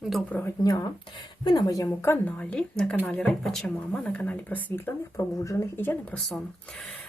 Доброго дня! Ви на моєму каналі, на каналі Райпача Мама, на каналі просвітлених, пробуджених і я не про сон.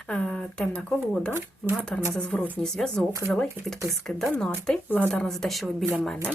Е, Темна колода, благодарна за зворотній зв'язок, за лайки, підписки, донати, благодарна за те, що ви біля мене.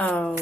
Е,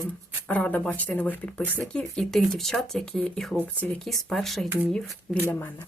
Рада бачити нових підписників і тих дівчат, які і хлопців, які з перших днів біля мене.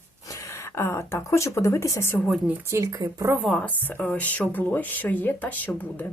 Так, хочу подивитися сьогодні тільки про вас, е, що було, що є та що буде.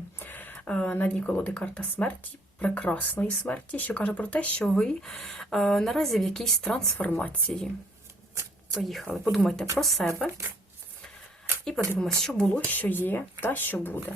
Е, На дні колоди карта смерті, прекрасної смерті, що каже про те, що ви е, наразі в якійсь трансформації. Поїхали. Подумайте про себе і подивимось, що було, що є та що буде.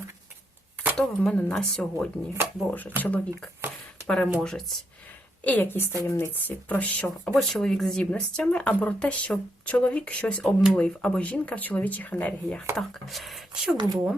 Хто в мене на сьогодні? Боже, чоловік, переможець. І якісь таємниці про що? Або чоловік з здібностями, або про те, що чоловік щось обнулив, або жінка в чоловічих енергіях. Так, що було,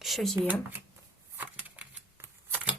що є,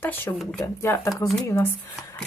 та що буде. Я так розумію, у нас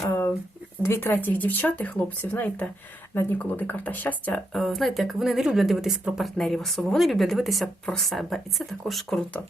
е, дві третіх дівчат і хлопців, знаєте, на дні колоди карта щастя. Е, знаєте, як вони не люблять дивитися про партнерів особо, вони люблять дивитися про себе. І це також круто.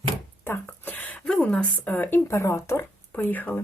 Так, ви у нас е, імператор. Поїхали.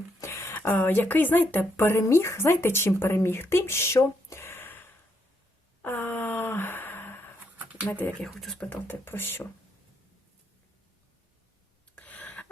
Е, який, знаєте, переміг. Знаєте, чим переміг? Тим, що. А, знаєте, як я хочу спитати, про що?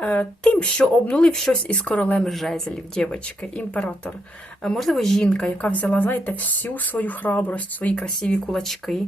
Е, Тим, що обнулив щось із королем жезлів, дівчатки, імператор. Е, Можливо, жінка, яка взяла, знаєте, всю свою храбрость, свої красиві кулачки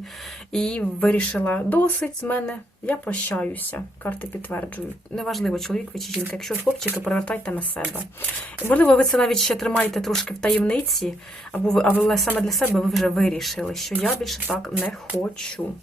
і вирішила досить з мене. Я прощаюся. Карти підтверджують. Неважливо, чоловік ви чи жінка. Якщо хлопчики, привертайте на себе. Можливо, ви це навіть ще тримаєте трошки в таємниці, або ви, але саме для себе ви вже вирішили, що я більше так не хочу.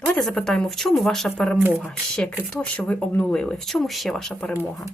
Давайте запитаємо, в чому ваша перемога ще, крім того, що ви обнулили? В чому ще ваша перемога?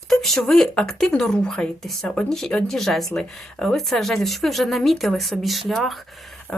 В тим, що ви активно рухаєтеся, одні, одні жезли, лице жезлів, що ви вже намітили собі шлях, е,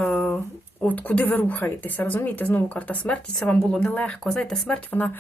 от куди ви рухаєтеся. Розумієте, знову карта смерті, це вам було нелегко. Знаєте, смерть, вона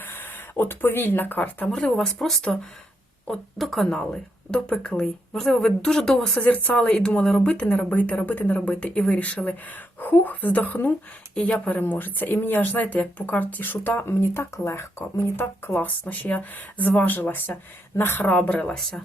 от повільна карта. Можливо, у вас просто от доконали, допекли. Можливо, ви дуже довго созірцали і думали, робити, не робити, робити, не робити. І вирішили, хух, вздохну, і я переможеця. І мені аж, знаєте, як по карті шута, мені так легко, мені так класно, що я зважилася, нахрабрилася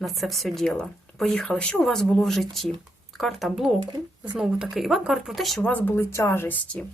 на це все діло. Поїхали. Що у вас було в житті? Карта блоку, знову таки, і вам кажуть про те, що у вас були тяжесті,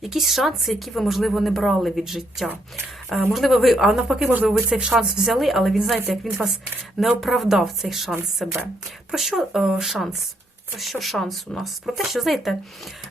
якісь шанси, які ви, можливо, не брали від життя. Е, Можливо, ви, а навпаки, можливо, ви цей шанс взяли, але він, знаєте, як він вас не оправдав цей шанс себе. Про що е, шанс? Про що шанс у нас? Про те, що, знаєте,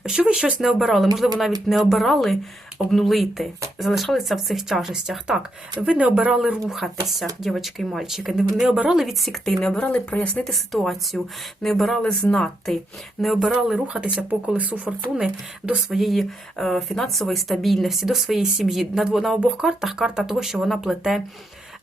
що ви щось не обирали, можливо, навіть не обирали обнулити, залишалися в цих тяжестях. Так, ви не обирали рухатися, дівчатки і мальчики, не, обирали відсікти, не обирали прояснити ситуацію, не обирали знати, не обирали рухатися по колесу фортуни до своєї е, фінансової стабільності, до своєї сім'ї. На, на обох картах карта того, що вона плете.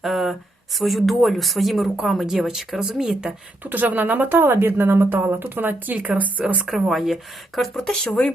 Е, свою долю своїми руками, дівчатки, розумієте? Тут уже вона намотала, бідна намотала, тут вона тільки розкриває. Кажуть про те, що ви,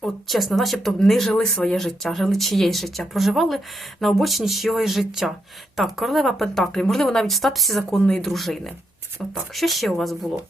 от чесно, начебто не жили своє життя, жили чиєсь життя, проживали на обочині чогось життя. Так, королева Пентаклів, можливо, навіть в статусі законної дружини. Отак. Що ще у вас було?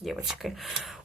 Дівчатки.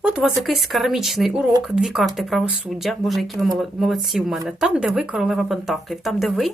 От у вас якийсь кармічний урок, дві карти правосуддя. Боже, які ви молодці в мене. Там, де ви королева Пентаклів, там, де ви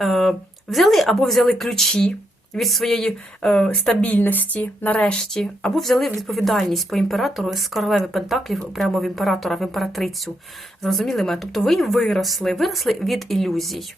е, взяли або взяли ключі від своєї е, стабільності нарешті, або взяли відповідальність по імператору з королеви Пентаклів прямо в імператора, в імператрицю. Зрозуміли мене? Тобто ви виросли, виросли від ілюзій.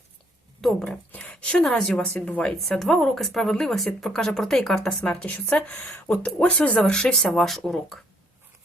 Добре. Що наразі у вас відбувається? Два уроки справедливості покаже про те і карта смерті, що це от ось ось завершився ваш урок.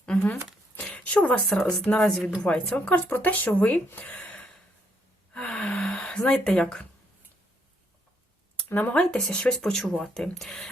Угу. Що у вас наразі відбувається? Вам кажуть про те, що ви, знаєте як, намагаєтеся щось почувати.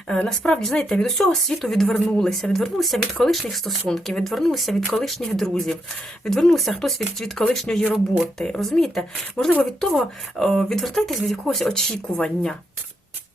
Е, Насправді, знаєте, від усього світу відвернулися, відвернулися від колишніх стосунків, відвернулися від колишніх друзів, відвернулися хтось від, від колишньої роботи. Розумієте? Можливо, від того е, відвертайтесь від якогось очікування.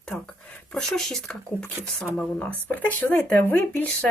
Так, про що шістка кубків саме у нас? Про те, що, знаєте, ви більше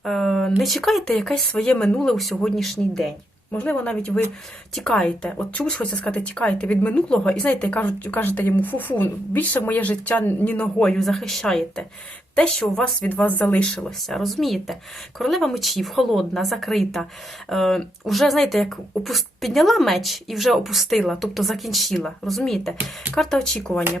е, не чекаєте якесь своє минуле у сьогоднішній день. Можливо, навіть ви тікаєте, от чомусь хочеться сказати, тікаєте від минулого, і знаєте, кажуть, кажете йому фу-фу, більше моє життя ні ногою захищаєте. Те, що у вас від вас залишилося. Розумієте? Королева мечів, холодна, закрита. Е, Уже, знаєте, як опус- підняла меч і вже опустила, тобто закінчила. Розумієте? Карта очікування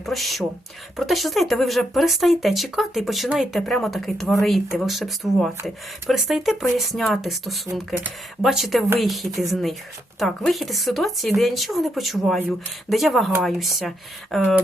про що? Про те, що, знаєте, ви вже перестаєте чекати і починаєте прямо таки творити, волшебствувати. Перестаєте проясняти стосунки, бачите вихід із них. Так, вихід із ситуації, де я нічого не почуваю, де я вагаюся. Е,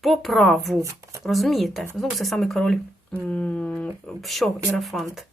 по праву. Розумієте? Знову це саме король. Що, Ірафант?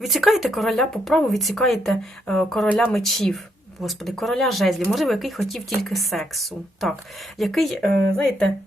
Відсікаєте короля по праву, відсікаєте е, короля мечів. Господи, короля жезлів, можливо, який хотів тільки сексу. Так, який, е, знаєте,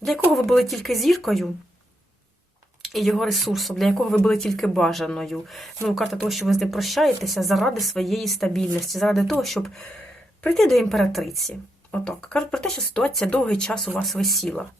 для якого ви були тільки зіркою і його ресурсом, для якого ви були тільки бажаною. Ну, карта того, що ви з ним прощаєтеся заради своєї стабільності, заради того, щоб прийти до імператриці. Отак. Кажуть про те, що ситуація довгий час у вас висіла.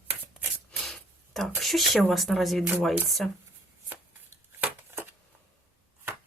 Так, що ще у вас наразі відбувається?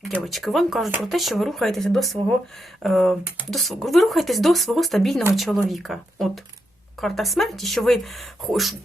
Дівчатки, вам кажуть про те, що ви рухаєтеся до свого, е, до ви рухаєтесь до свого стабільного чоловіка. От карта смерті, що ви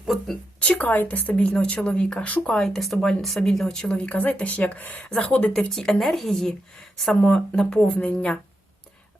от, чекаєте стабільного чоловіка, шукаєте стабільного чоловіка. Знаєте, ще як заходите в ті енергії самонаповнення,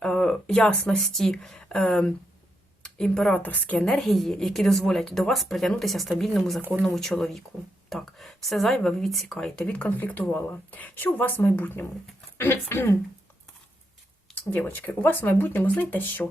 е, ясності, е, імператорські енергії, які дозволять до вас притягнутися стабільному законному чоловіку. Так, все зайве ви відсікаєте, відконфліктувала. Що у вас в майбутньому? Дівочки, у вас в майбутньому, знаєте що?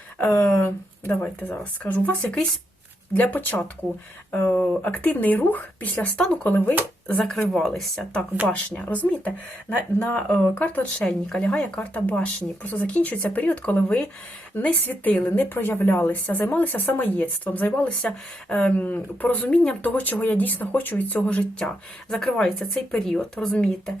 Е, давайте зараз скажу. У вас якийсь для початку е, активний рух після стану, коли ви закривалися. Так, башня. Розумієте? На, на е, карту отшельника лягає карта башні. Просто закінчується період, коли ви не світили, не проявлялися, займалися самоєдством, займалися ем, порозумінням того, чого я дійсно хочу від цього життя. Закривається цей період, розумієте,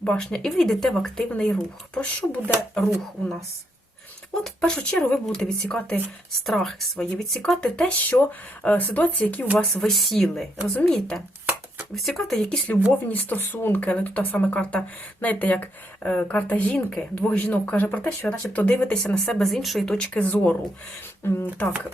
башня, і ви йдете в активний рух. Про що буде рух у нас? От, в першу чергу, ви будете відсікати страхи свої, відсікати те, що е, ситуації, які у вас висіли. Розумієте? Відсікати якісь любовні стосунки, але тут та саме карта, знаєте, як е, карта жінки, двох жінок каже про те, що начебто дивитеся на себе з іншої точки зору. Так.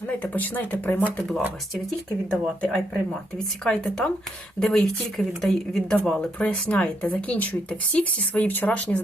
Знаєте, починаєте приймати благості, не тільки віддавати, а й приймати. Відсікайте там, де ви їх тільки віддавали, проясняєте, закінчуєте всі всі свої вчорашні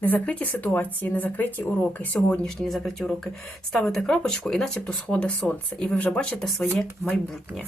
незакриті ситуації, незакриті уроки, сьогоднішні незакриті уроки. Ставите крапочку і начебто сходить сонце, і ви вже бачите своє майбутнє.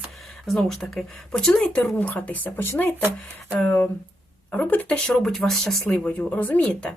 Знову ж таки, починаєте рухатися, починаєте е, робити те, що робить вас щасливою. Розумієте?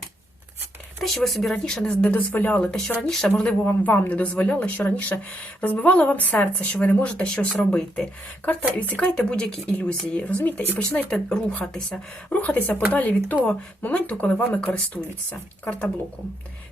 Те, що ви собі раніше не дозволяли, те, що раніше, можливо, вам вам не дозволяли, що раніше розбивало вам серце, що ви не можете щось робити. Карта відсікайте будь-які ілюзії, розумієте, і починайте рухатися. Рухатися подалі від того моменту, коли вами користуються. Карта блоку.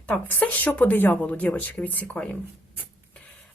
Так, все, що по дияволу, дівчатки, відсікаємо.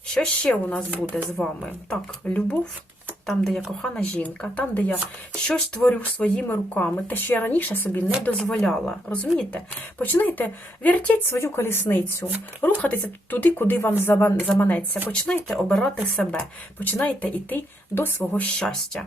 Що ще у нас буде з вами? Так, любов, там, де я кохана жінка, там, де я щось творю своїми руками, те, що я раніше собі не дозволяла. Розумієте? Починайте вертіть свою колісницю, рухатися туди, куди вам заманеться. Починайте обирати себе, починайте йти до свого щастя,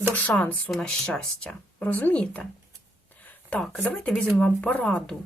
до шансу на щастя. Розумієте? Так, давайте візьмемо вам пораду.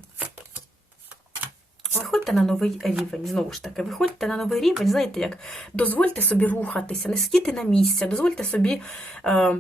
Виходьте на новий рівень, знову ж таки, виходьте на новий рівень, знаєте, як дозвольте собі рухатися, не сидіти на місці, дозвольте собі е,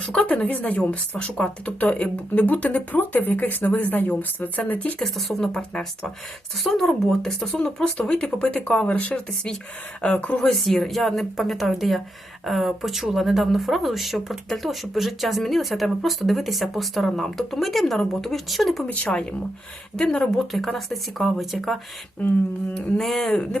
шукати нові знайомства, шукати, тобто е, не бути не проти якихось нових знайомств. Це не тільки стосовно партнерства, стосовно роботи, стосовно просто вийти попити кави, розширити свій е, кругозір. Я не пам'ятаю, де я е, почула недавно фразу, що для того, щоб життя змінилося, треба просто дивитися по сторонам. Тобто ми йдемо на роботу, ми ж нічого не помічаємо. Йдемо на роботу, яка нас не цікавить, яка не, не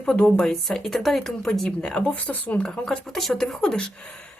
подобається, і так далі, і тому подібне. Або в стосунках. Вам кажуть про те, що ти виходиш.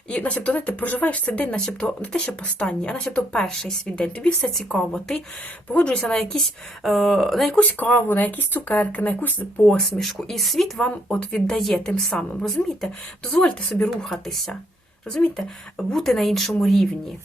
І, начебто, знаєте, проживаєш цей день, начебто, не те, що останній, а начебто перший свій день. Тобі все цікаво. Ти погоджуєшся на якісь, е, на якусь каву, на якісь цукерки, на якусь посмішку. І світ вам от віддає тим самим. Розумієте? Дозвольте собі рухатися. Розумієте? Бути на іншому рівні.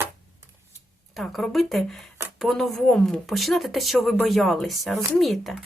Так, робити по-новому, починати те, що ви боялися. Розумієте?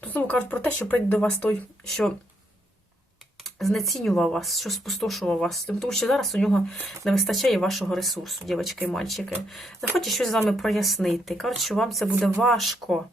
Тут знову кажуть про те, що прийде до вас той, що знецінював вас, що спустошував вас, тому що зараз у нього не вистачає вашого ресурсу, дівчатки і мальчики. Захоче щось з вами прояснити. Кажуть, що вам це буде важко.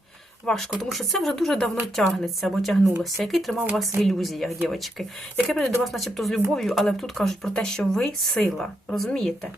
Важко, тому що це вже дуже давно тягнеться або тягнулося, який тримав вас в ілюзіях, дівчатки, яке прийде до вас, начебто, з любов'ю, але тут кажуть про те, що ви сила. Розумієте?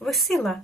Ви сила.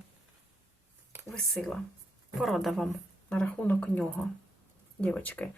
Ви сила. Порада вам на рахунок нього, дівчатки.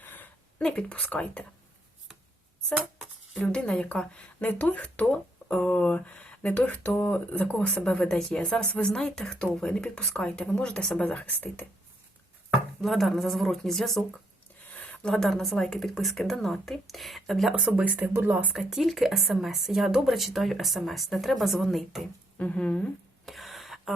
Не підпускайте. Це людина, яка не той, хто. Е, не той, хто за кого себе видає. Зараз ви знаєте, хто ви, не підпускайте, ви можете себе захистити. Благодарна за зворотній зв'язок. Благодарна за лайки, підписки, донати. Для особистих, будь ласка, тільки смс. Я добре читаю смс, не треба дзвонити. Угу.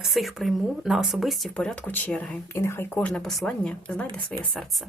Всіх прийму на особисті в порядку черги. І нехай кожне послання знайде своє серце.